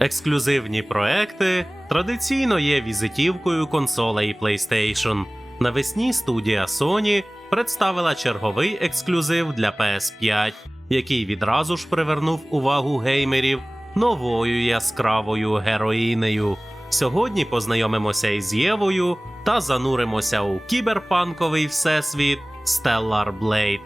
Ексклюзивні проекти традиційно є візитівкою консолей PlayStation. Навесні студія Sony представила черговий ексклюзив для PS5, який відразу ж привернув увагу геймерів новою яскравою героїнею. Сьогодні познайомимося із Євою та зануримося у кіберпанковий всесвіт Stellar Blade.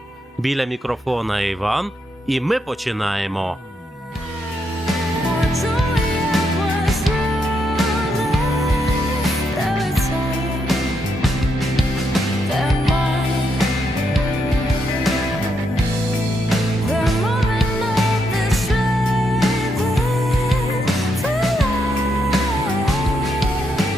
Біля мікрофона Іван, і ми починаємо.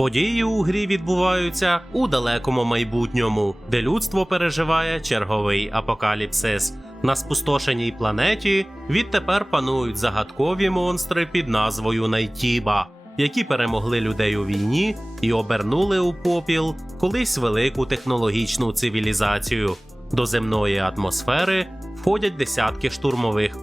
Події у грі відбуваються у далекому майбутньому, де людство переживає черговий апокаліпсис. На спустошеній планеті відтепер панують загадкові монстри під назвою Найтіба, які перемогли людей у війні і обернули у попіл колись велику технологічну цивілізацію. До земної атмосфери входять десятки штурмових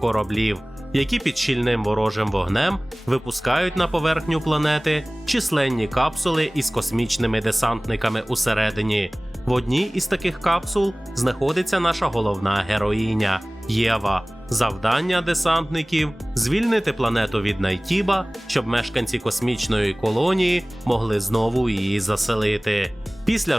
кораблів, які під щільним ворожим вогнем випускають на поверхню планети численні капсули із космічними десантниками усередині. В одній із таких капсул знаходиться наша головна героїня Єва. Завдання десантників звільнити планету від Найтіба, щоб мешканці космічної колонії могли знову її заселити. Після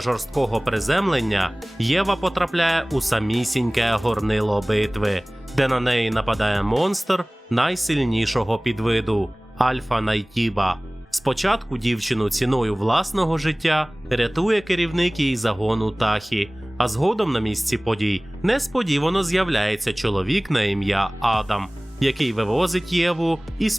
жорсткого приземлення Єва потрапляє у самісіньке горнило битви, де на неї нападає монстр найсильнішого підвиду Альфа Найтіба. Спочатку дівчину ціною власного життя рятує керівник її загону Тахі, а згодом на місці подій несподівано з'являється чоловік на ім'я Адам, який вивозить Єву із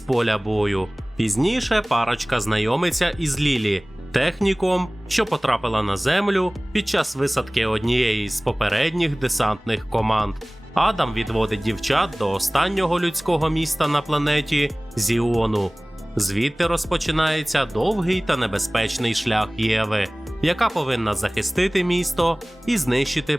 поля бою. Пізніше парочка знайомиться із Лілі, техніком, що потрапила на землю під час висадки однієї з попередніх десантних команд. Адам відводить дівчат до останнього людського міста на планеті Зіону. Звідти розпочинається довгий та небезпечний шлях Єви, яка повинна захистити місто і знищити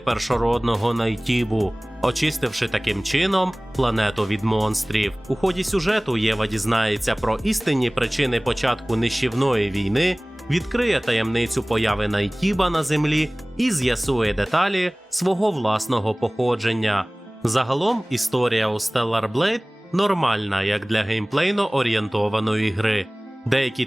першородного Найтібу, очистивши таким чином планету від монстрів. У ході сюжету Єва дізнається про істинні причини початку нищівної війни, відкриє таємницю появи Найтіба на землі і з'ясує деталі свого власного походження. Загалом історія у Stellar Blade нормальна як для геймплейно орієнтованої гри. Деякі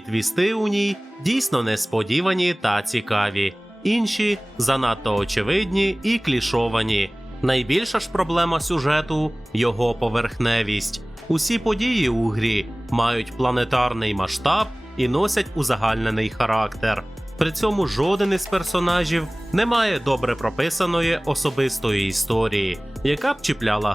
твісти у ній дійсно несподівані та цікаві, інші занадто очевидні і клішовані. Найбільша ж проблема сюжету його поверхневість. Усі події у грі мають планетарний масштаб і носять узагальнений характер. При цьому жоден із персонажів не має добре прописаної особистої історії, яка б чіпляла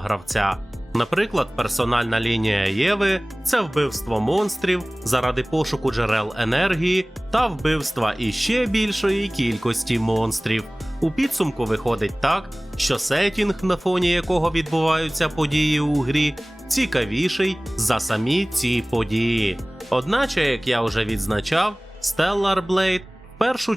гравця. Наприклад, персональна лінія Єви це вбивство монстрів заради пошуку джерел енергії та вбивства іще більшої кількості монстрів. У підсумку виходить так, що сетінг, на фоні якого відбуваються події у грі, цікавіший за самі ці події. Одначе, як я вже відзначав, Stellar Blade в першу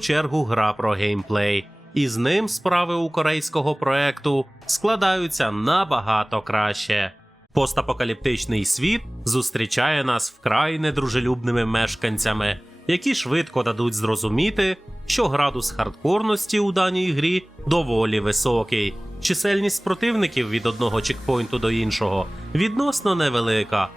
чергу гра про геймплей, і з ним справи у корейського проекту складаються набагато краще. Постапокаліптичний світ зустрічає нас вкрай недружелюбними мешканцями, які швидко дадуть зрозуміти, що градус хардкорності у даній грі доволі високий. Чисельність противників від одного чекпоінту до іншого відносно невелика,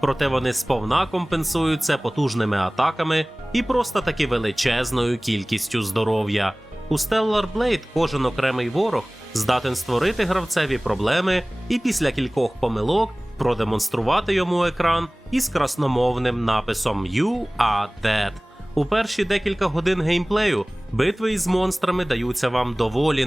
проте вони сповна компенсують це потужними атаками і просто таки величезною кількістю здоров'я. У Stellar Blade кожен окремий ворог здатен створити гравцеві проблеми і після кількох помилок продемонструвати йому екран із красномовним написом You are dead. У перші декілька годин геймплею битви із монстрами даються вам доволі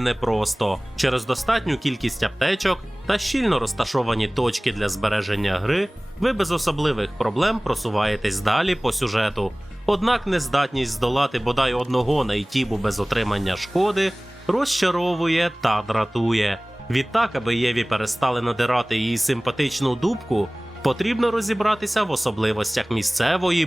непросто через достатню кількість аптечок та щільно розташовані точки для збереження гри. Ви без особливих проблем просуваєтесь далі по сюжету. Однак нездатність здолати бодай одного найтібу без отримання шкоди розчаровує та дратує. Відтак, аби Єві перестали надирати її симпатичну дубку, потрібно розібратися в особливостях місцевої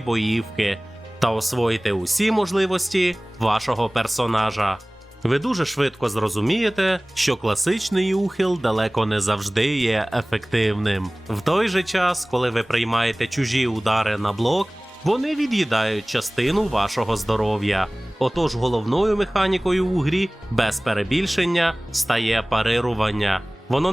боївки та освоїти усі можливості вашого персонажа. ви дуже швидко зрозумієте, що класичний ухил далеко не завжди є ефективним. В той же час, коли ви приймаєте чужі удари на блок, вони від'їдають частину вашого здоров'я. Отож, головною механікою у грі без перебільшення стає парирування. Воно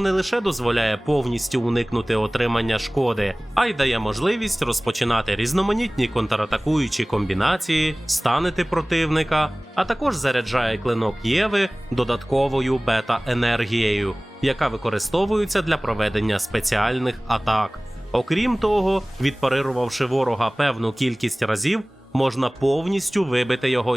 не лише дозволяє повністю уникнути отримання шкоди, а й дає можливість розпочинати різноманітні контратакуючі комбінації, станити противника, а також заряджає клинок Єви додатковою бета-енергією, яка використовується для проведення спеціальних атак. Окрім того, відпарирувавши ворога певну кількість разів, можна повністю вибити його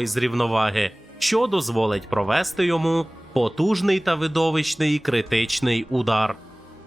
із рівноваги, що дозволить провести йому потужний та видовищний критичний удар.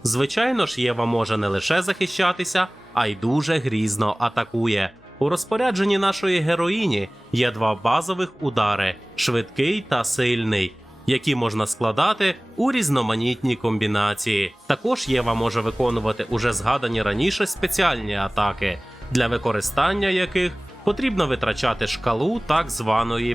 Звичайно ж, Єва може не лише захищатися, а й дуже грізно атакує. У розпорядженні нашої героїні є два базових удари швидкий та сильний, які можна складати у різноманітні комбінації. Також Єва може виконувати уже згадані раніше спеціальні атаки, для використання яких потрібно витрачати шкалу так званої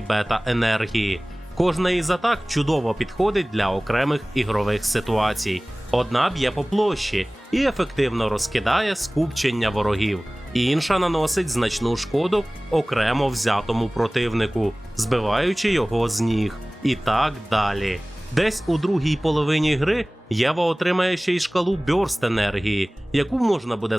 бета-енергії. Кожна із атак чудово підходить для окремих ігрових ситуацій. Одна б'є по площі і ефективно розкидає скупчення ворогів, інша наносить значну шкоду окремо взятому противнику, збиваючи його з ніг. І так далі. Десь у другій половині гри Єва отримає ще й шкалу бьорст енергії, яку можна буде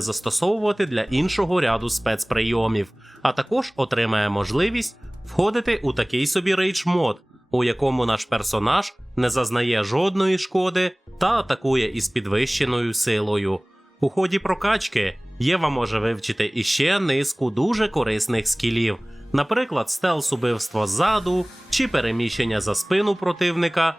застосовувати для іншого ряду спецприйомів, а також отримає можливість входити у такий собі рейдж мод, у якому наш персонаж не зазнає жодної шкоди та атакує із підвищеною силою. У ході прокачки Єва може вивчити іще низку дуже корисних скілів, наприклад, стелс убивство ззаду чи переміщення за спину противника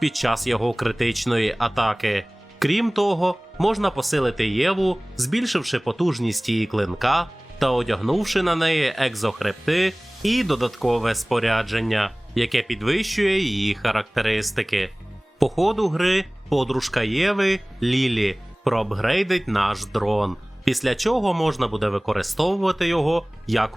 під час його критичної атаки. Крім того, можна посилити Єву, збільшивши потужність її клинка та одягнувши на неї екзохребти і додаткове спорядження, яке підвищує її характеристики. По ходу гри подружка Єви Лілі проапгрейдить наш дрон, після чого можна буде використовувати його як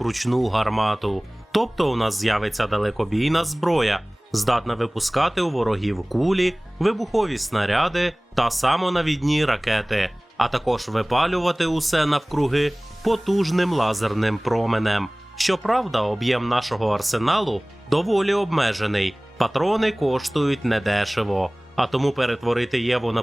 ручну гармату. Тобто у нас з'явиться далекобійна зброя, здатна випускати у ворогів кулі, вибухові снаряди та самонавідні ракети, а також випалювати усе навкруги потужним лазерним променем. Щоправда, об'єм нашого арсеналу доволі обмежений, патрони коштують недешево, а тому перетворити Єву на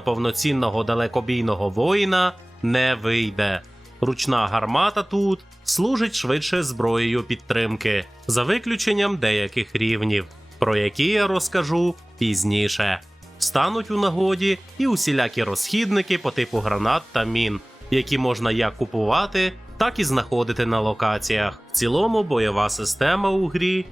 повноцінного далекобійного воїна не вийде. Ручна гармата тут служить швидше зброєю підтримки, за виключенням деяких рівнів, про які я розкажу пізніше. Стануть у нагоді і усілякі розхідники по типу гранат та мін, які можна як купувати, так і знаходити на локаціях. В цілому бойова система у грі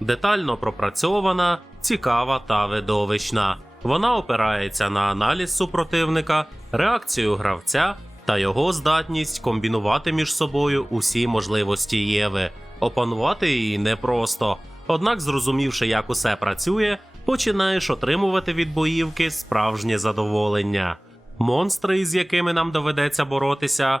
детально пропрацьована, цікава та видовищна. Вона опирається на аналіз супротивника, реакцію гравця та його здатність комбінувати між собою усі можливості Єви. Опанувати її непросто. Однак, зрозумівши, як усе працює, починаєш отримувати від боївки справжнє задоволення. Монстри, із якими нам доведеться боротися,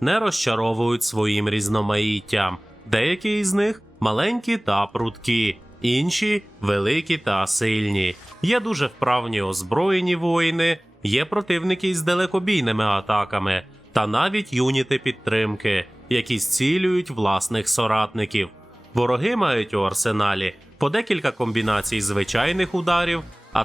не розчаровують своїм різноманіттям. Деякі із них маленькі та прудкі, інші великі та сильні. Є дуже вправні озброєні воїни, є противники із далекобійними атаками, та навіть юніти підтримки, які зцілюють власних соратників. Вороги мають у арсеналі по декілька комбінацій звичайних ударів, а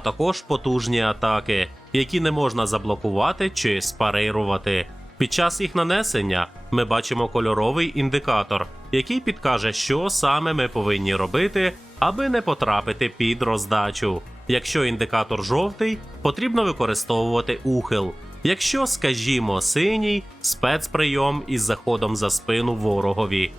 також потужні атаки, які не можна заблокувати чи спарирувати. Під час їх нанесення ми бачимо кольоровий індикатор, який підкаже, що саме ми повинні робити, аби не потрапити під роздачу. Якщо індикатор жовтий, потрібно використовувати ухил. Якщо, скажімо, синій спецприйом із заходом за спину ворогові.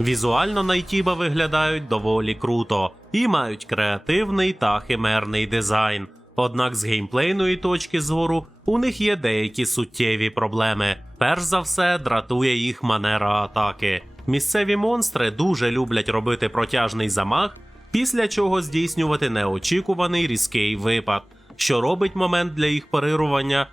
Візуально найтіба виглядають доволі круто і мають креативний та химерний дизайн. Однак з геймплейної точки зору у них є деякі суттєві проблеми. Перш за все, дратує їх манера атаки. Місцеві монстри дуже люблять робити протяжний замах, після чого здійснювати неочікуваний різкий випад, що робить момент для їх парирування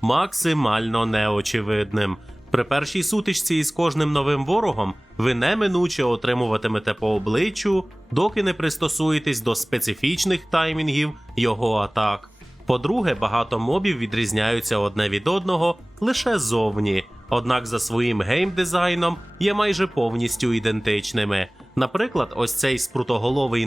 максимально неочевидним. При першій сутичці із кожним новим ворогом ви неминуче отримуватимете по обличчю, доки не пристосуєтесь до специфічних таймінгів його атак. По-друге, багато мобів відрізняються одне від одного лише зовні, однак за своїм геймдизайном є майже повністю ідентичними. Наприклад, ось цей спрутоголовий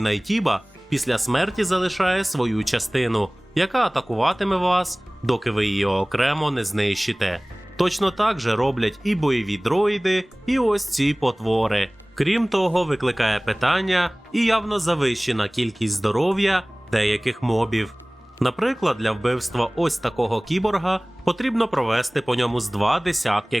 Найтіба після смерті залишає свою частину, яка атакуватиме вас, доки ви її окремо не знищите. Точно так же роблять і бойові дроїди, і ось ці потвори. Крім того, викликає питання і явно завищена кількість здоров'я деяких мобів. Наприклад, для вбивства ось такого кіборга потрібно провести по ньому з два десятки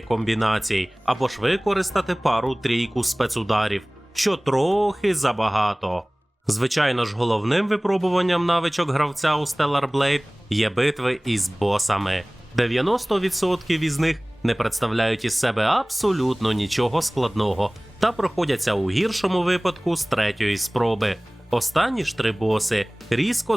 комбінацій, або ж використати пару трійку спецударів, що трохи забагато. Звичайно ж, головним випробуванням навичок гравця у Stellar Blade є битви із босами. 90% із них не представляють із себе абсолютно нічого складного та проходяться у гіршому випадку з третьої спроби. Останні ж три боси різко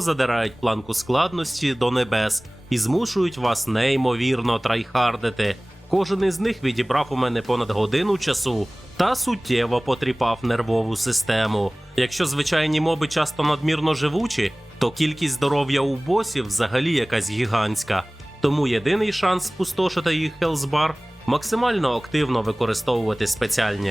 задирають планку складності до небес і змушують вас неймовірно трайхардити. Кожен із них відібрав у мене понад годину часу та суттєво потріпав нервову систему. Якщо звичайні моби часто надмірно живучі, то кількість здоров'я у босів взагалі якась гігантська. Тому єдиний шанс спустошити їх Хелсбар максимально активно використовувати спеціальні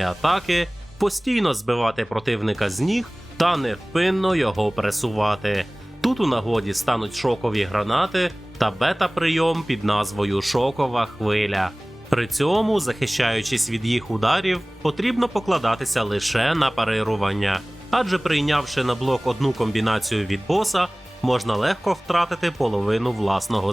атаки, постійно збивати противника з ніг та невпинно його пресувати. Тут у нагоді стануть шокові гранати та бета-прийом під назвою Шокова хвиля. При цьому, захищаючись від їх ударів, потрібно покладатися лише на парирування, адже прийнявши на блок одну комбінацію від боса, можна легко втратити половину власного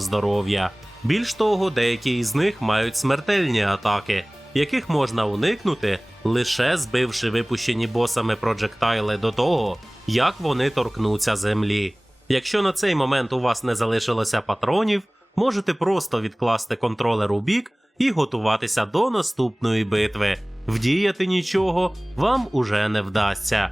здоров'я. Більш того, деякі із них мають смертельні атаки, яких можна уникнути, лише збивши випущені босами проджектайли до того, як вони торкнуться землі. Якщо на цей момент у вас не залишилося патронів, можете просто відкласти контролер у бік і готуватися до наступної битви. Вдіяти нічого вам уже не вдасться.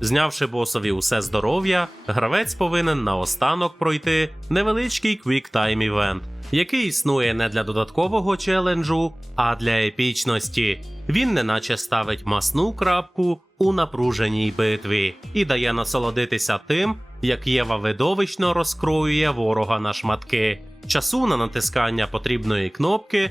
Знявши босові усе здоров'я, гравець повинен наостанок пройти невеличкий квік-тайм івент, який існує не для додаткового челенджу, а для епічності. Він неначе ставить масну крапку у напруженій битві і дає насолодитися тим, як Єва видовищно розкроює ворога на шматки. Часу на натискання потрібної кнопки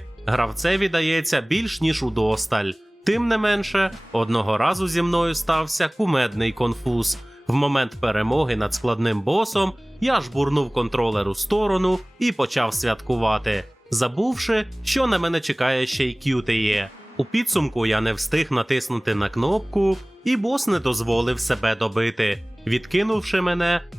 гравцеві дається більш ніж удосталь. Тим не менше, одного разу зі мною стався кумедний конфуз. В момент перемоги над складним босом я жбурнув контролер у сторону і почав святкувати, забувши, що на мене чекає ще й QTE. У підсумку я не встиг натиснути на кнопку, і бос не дозволив себе добити, відкинувши мене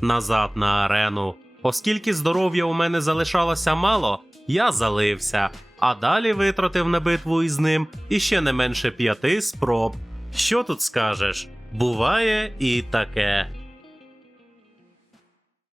назад на арену. Оскільки здоров'я у мене залишалося мало, я залився, а далі витратив на битву із ним іще не менше п'яти спроб. Що тут скажеш? Буває і таке.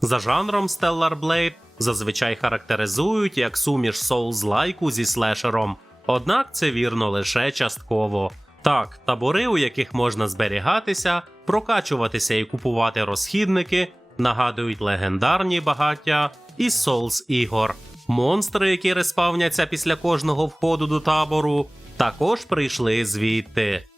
За жанром Stellar Blade зазвичай характеризують як суміш Souls-лайку зі слешером. Однак це вірно лише частково. Так, табори, у яких можна зберігатися, прокачуватися і купувати розхідники, нагадують легендарні багаття із Souls ігор. Монстри, які респавняться після кожного входу до табору, також прийшли звідти.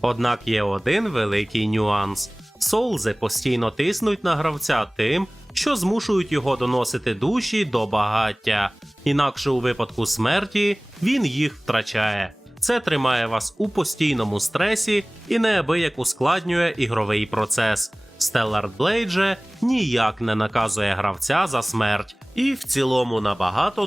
Однак є один великий нюанс: Соулзи постійно тиснуть на гравця тим, що змушують його доносити душі до багаття. Інакше у випадку смерті він їх втрачає. Це тримає вас у постійному стресі і неабияк ускладнює ігровий процес. Stellar Blade же ніяк не наказує гравця за смерть, і в цілому набагато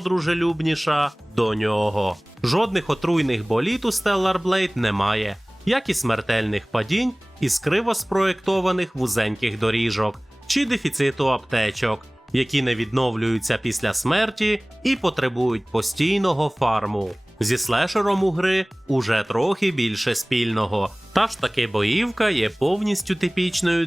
дружелюбніша до нього. Жодних отруйних боліт у Stellar Blade немає, як і смертельних падінь із криво спроєктованих вузеньких доріжок чи дефіциту аптечок, які не відновлюються після смерті і потребують постійного фарму. Зі слешером у гри уже трохи більше спільного. Та ж таки боївка є повністю типічною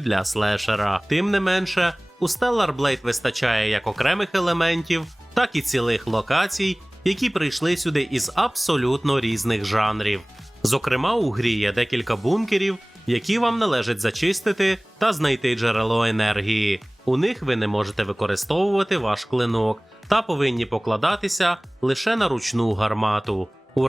для слешера. Тим не менше, у Stellar Blade вистачає як окремих елементів, так і цілих локацій, які прийшли сюди із абсолютно різних жанрів. Зокрема, у грі є декілька бункерів, які вам належить зачистити та знайти джерело енергії. У них ви не можете використовувати ваш клинок та повинні покладатися лише на ручну гармату. У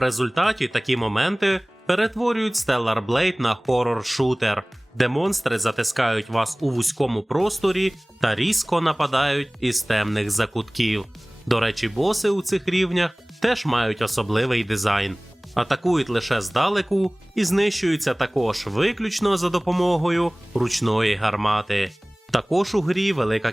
результаті такі моменти перетворюють Stellar Blade на хорор-шутер, де монстри затискають вас у вузькому просторі та різко нападають із темних закутків. До речі, боси у цих рівнях теж мають особливий дизайн. Атакують лише здалеку і знищуються також виключно за допомогою ручної гармати. Також у грі велика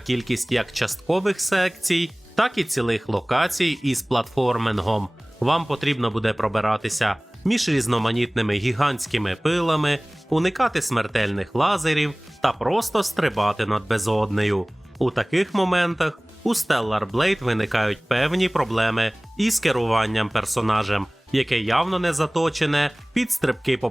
кількість як часткових секцій, так і цілих локацій із платформингом. Вам потрібно буде пробиратися між різноманітними гігантськими пилами, уникати смертельних лазерів та просто стрибати над безоднею. У таких моментах у Stellar Blade виникають певні проблеми із керуванням персонажем, яке явно не заточене під стрибки по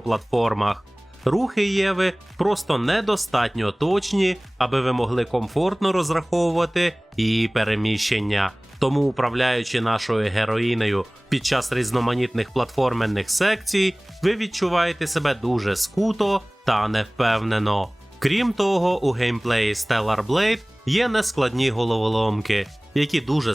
платформах. Рухи Єви просто недостатньо точні, аби ви могли комфортно розраховувати її переміщення. Тому, управляючи нашою героїнею під час різноманітних платформенних секцій, ви відчуваєте себе дуже скуто та невпевнено. Крім того, у геймплеї Stellar Blade є нескладні головоломки, які дуже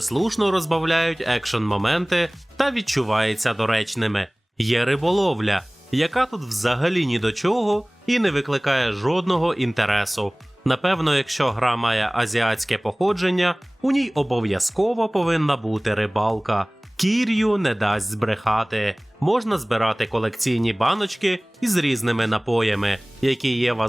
слушно розбавляють екшн моменти та відчуваються доречними. Є риболовля, яка тут взагалі ні до чого і не викликає жодного інтересу. Напевно, якщо гра має азіатське походження, у ній обов'язково повинна бути рибалка. Кір'ю не дасть збрехати. Можна збирати колекційні баночки із різними напоями, які Єва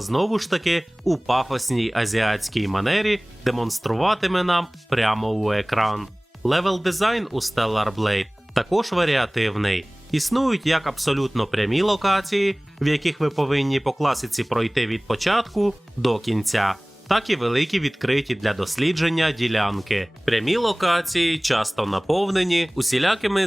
знову ж таки у пафосній азіатській манері демонструватиме нам прямо у екран. Левел дизайн у Stellar Blade також варіативний. Існують як абсолютно прямі локації, в яких ви повинні по класиці пройти від початку до кінця, так і великі відкриті для дослідження ділянки. Прямі локації часто наповнені усілякими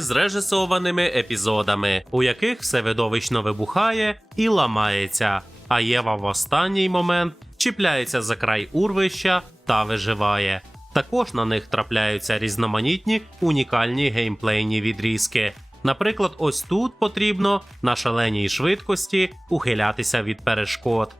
зрежисованими епізодами, у яких все видовищно вибухає і ламається. А Єва в останній момент чіпляється за край урвища та виживає. Також на них трапляються різноманітні унікальні геймплейні відрізки. Наприклад, ось тут потрібно на шаленій швидкості ухилятися від перешкод.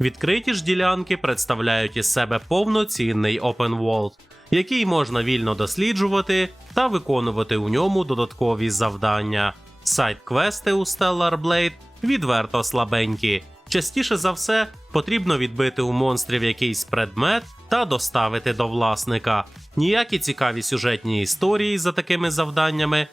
Відкриті ж ділянки представляють із себе повноцінний open world, який можна вільно досліджувати та виконувати у ньому додаткові завдання. Сайт-квести у Stellar Blade відверто слабенькі. Частіше за все потрібно відбити у монстрів якийсь предмет та доставити до власника. Ніякі цікаві сюжетні історії за такими завданнями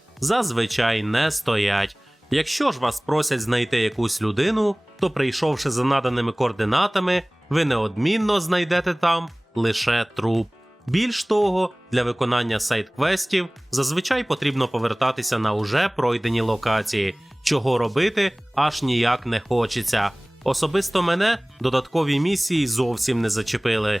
зазвичай не стоять. Якщо ж вас просять знайти якусь людину, то прийшовши за наданими координатами, ви неодмінно знайдете там лише труп. Більш того, для виконання сайт-квестів зазвичай потрібно повертатися на уже пройдені локації, чого робити аж ніяк не хочеться. Особисто мене додаткові місії зовсім не зачепили.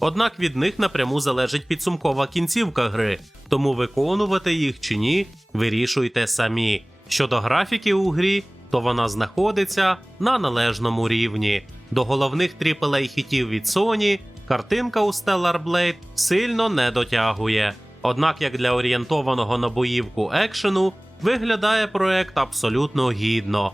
Однак від них напряму залежить підсумкова кінцівка гри, тому виконувати їх чи ні, вирішуйте самі. Щодо графіки у грі, то вона знаходиться на належному рівні. До головних AAA хітів від Sony картинка у Stellar Blade сильно не дотягує. Однак, як для орієнтованого на боївку екшену, виглядає проект абсолютно гідно.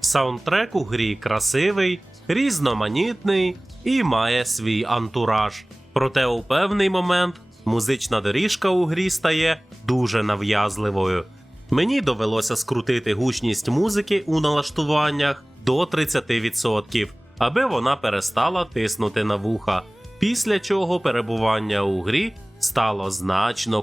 Саундтрек у грі красивий, різноманітний і має свій антураж. Проте у певний момент музична доріжка у грі стає дуже нав'язливою. Мені довелося скрутити гучність музики у налаштуваннях до 30%, аби вона перестала тиснути на вуха, після чого перебування у грі стало значно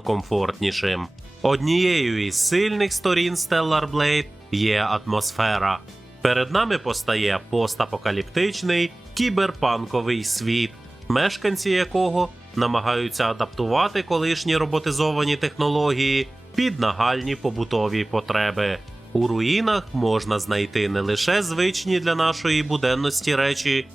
комфортнішим. Однією із сильних сторін Stellar Blade є атмосфера. Перед нами постає постапокаліптичний кіберпанковий світ, мешканці якого намагаються адаптувати колишні роботизовані технології під нагальні побутові потреби. У руїнах можна знайти не лише звичні для нашої буденності речі,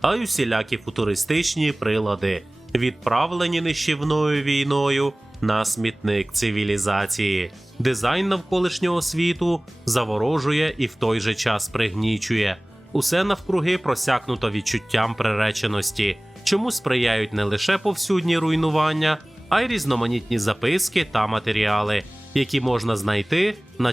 а й усілякі футуристичні прилади, відправлені нищівною війною на смітник цивілізації. Дизайн навколишнього світу заворожує і в той же час пригнічує. Усе навкруги просякнуто відчуттям приреченості, чому сприяють не лише повсюдні руйнування, а й різноманітні записки та матеріали, які можна знайти на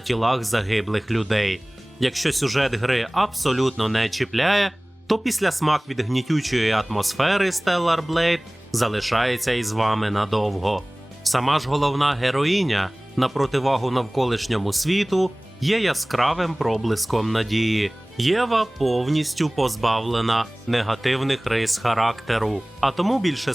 тілах загиблих людей. Якщо сюжет гри абсолютно не чіпляє, то після смак від гнітючої атмосфери Stellar Blade залишається із вами надовго. Сама ж головна героїня, на противагу навколишньому світу, є яскравим проблиском надії. Єва повністю позбавлена негативних рис характеру, а тому більше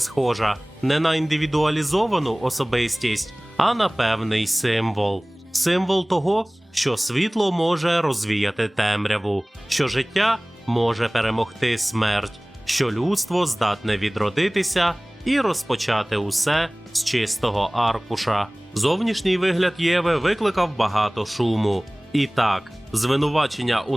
схожа не на індивідуалізовану особистість, а на певний символ. Символ того, що світло може розвіяти темряву, що життя може перемогти смерть, що людство здатне відродитися і розпочати усе з чистого аркуша. Зовнішній вигляд Єви викликав багато шуму. І так, звинувачення у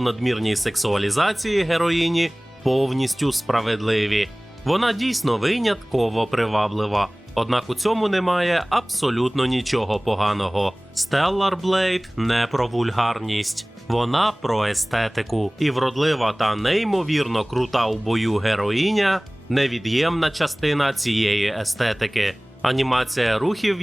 надмірній сексуалізації героїні повністю справедливі. Вона дійсно винятково приваблива. Однак у цьому немає абсолютно нічого поганого. Stellar Blade не про вульгарність, вона про естетику. І вродлива та неймовірно крута у бою героїня невід'ємна частина цієї естетики. Анімація рухів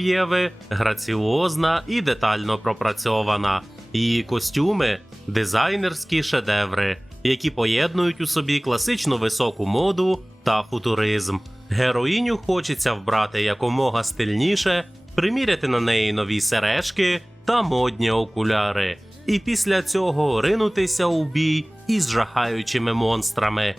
Єви граціозна і детально пропрацьована. Її костюми дизайнерські шедеври, які поєднують у собі класичну високу моду та футуризм. Героїню хочеться вбрати якомога стильніше, приміряти на неї нові сережки та модні окуляри, і після цього ринутися у бій із жахаючими монстрами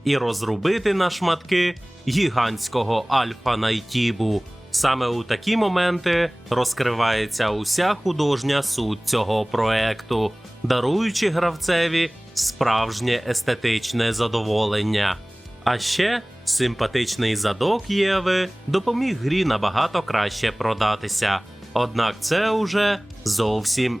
і розрубити на шматки гігантського альфа Найтібу. Саме у такі моменти розкривається уся художня суть цього проекту, даруючи гравцеві справжнє естетичне задоволення. А ще симпатичний задок Єви допоміг грі набагато краще продатися. Однак це уже зовсім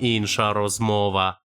інша розмова.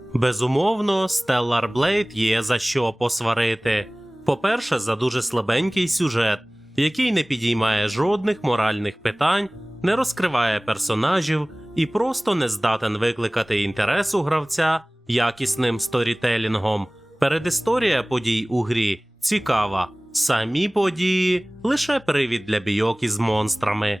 Безумовно, Stellar Blade є за що посварити. По-перше, за дуже слабенький сюжет, який не підіймає жодних моральних питань, не розкриває персонажів і просто не здатен викликати інтерес у гравця якісним сторітелінгом. Передісторія подій у грі цікава. Самі події лише привід для бійок із монстрами.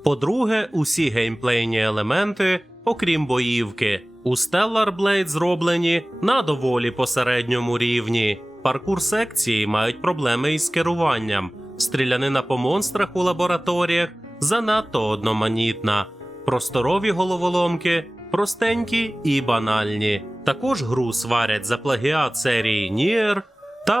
По-друге, усі геймплейні елементи, окрім боївки, у Stellar Blade зроблені на доволі посередньому рівні. Паркур секції мають проблеми із керуванням. Стрілянина по монстрах у лабораторіях занадто одноманітна. Просторові головоломки простенькі і банальні. Також гру сварять за плагіат серії Nier та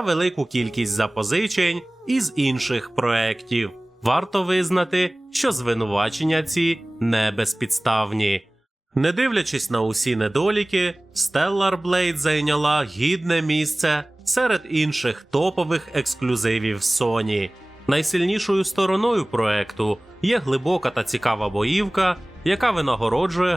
велику кількість запозичень із інших проєктів. Варто визнати, що звинувачення ці не безпідставні. Не дивлячись на усі недоліки, Stellar Blade зайняла гідне місце серед інших топових ексклюзивів Sony. Найсильнішою стороною проекту є глибока та цікава боївка, яка винагороджує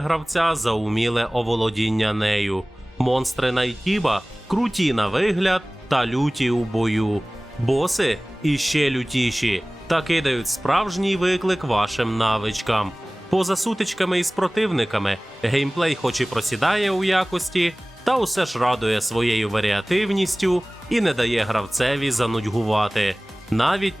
гравця за уміле оволодіння нею. Монстри Найтіба круті на вигляд та люті у бою. Боси іще лютіші та кидають справжній виклик вашим навичкам. Поза сутичками із противниками, геймплей хоч і просідає у якості, та усе ж радує своєю варіативністю і не дає гравцеві занудьгувати. Навіть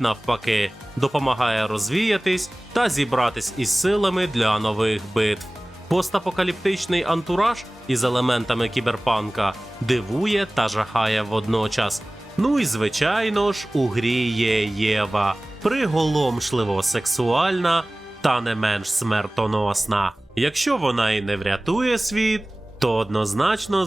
навпаки, допомагає розвіятись та зібратись із силами для нових битв. Постапокаліптичний антураж із елементами кіберпанка дивує та жахає водночас. Ну і звичайно ж, у грі є Єва, приголомшливо сексуальна та не менш смертоносна. Якщо вона і не врятує світ, то однозначно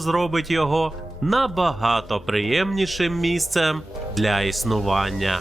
зробить його набагато приємнішим місцем для існування.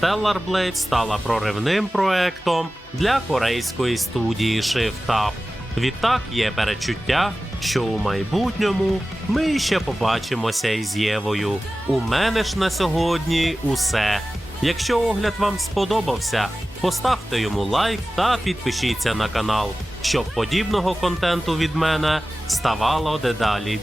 Stellar Blade стала проривним проектом для корейської студії Shift. Відтак є перечуття, що у майбутньому ми ще побачимося із Євою. У мене ж на сьогодні усе. Якщо огляд вам сподобався, поставте йому лайк та підпишіться на канал, щоб подібного контенту від мене ставало дедалі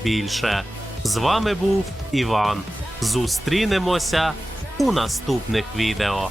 більше. З вами був Іван. Зустрінемося у наступних відео.